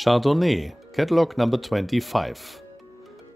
Chardonnay, catalog number 25.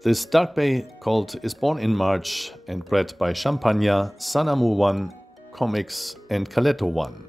This dark bay colt is born in March and bred by Champagner, Sanamu 1, Comics, and Caletto 1.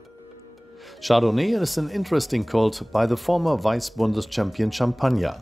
Chardonnay is an interesting colt by the former vice Bundeschampion Champagner.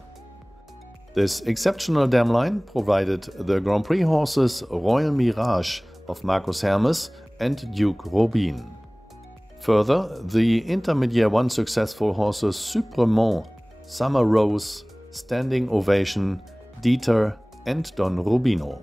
This exceptional dam line provided the Grand Prix horses Royal Mirage of Marcus Hermes and Duke Robin. Further, the Intermediate 1 successful horses Supremont, Summer Rose, Standing Ovation, Dieter, and Don Rubino.